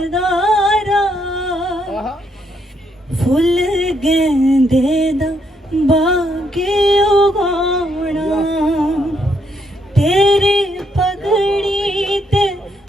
ਸਰਦਾਰਾ ਫੁੱਲ ਗੈਂਦੇ ਦਾ ਬਾਗੇ ਉਗਾਉਣਾ ਤੇਰੇ ਪਗੜੀ ਤੇ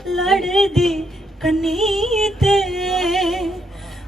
ਲੜਦੀ ਕਨੀ ਤੇ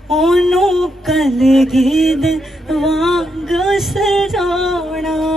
ਉਹਨੂੰ ਕਲਗੀਦ ਵਾਂਗ ਸਜਾਉਣਾ।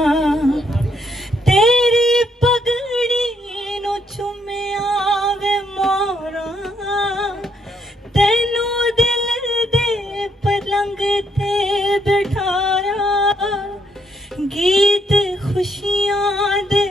ਗੀਤ ਖੁਸ਼ੀਆਂ ਦੇ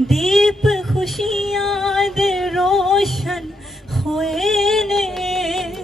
ਦੀਪ ਖੁਸ਼ੀਆਂ ਦੇ ਰੋਸ਼ਨ ਹੋਏ ਨੇ।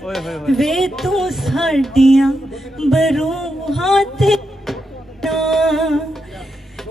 ਓਏ ਹੋਏ ਹੋਏ। ਵੇ ਤੂੰ ਸਾਡੀਆਂ ਬਰੂਹਾਂ ਤੇ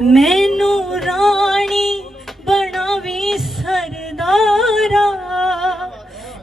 ਮੈਨੂੰ ਰਾਣੀ ਬਣਾਵੀ ਸਰਦਾਰਾ।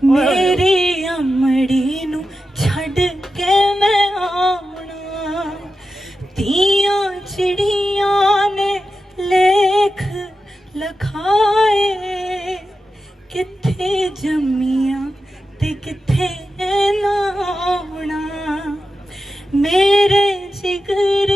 ਮੇਰੀ ਅਮੜੀ ਨੂੰ ਛੱਡ ਕੇ ਮੈਂ ਆਉਣਾ। ਤੀਆਂ ਲੇਖ ਲਖਾਏ। ਕਿੱਥੇ ਜੰਮੀਆਂ ਤੇ ਕਿੱਥੇ ਨਾਉਣਾ ਮੇਰੇ ਜਿਗਰ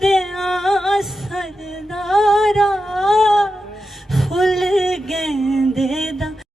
ਦੇ ਆਸਰ ਨਾਰਾ ਫੁੱਲ ਗਏ ਦੇ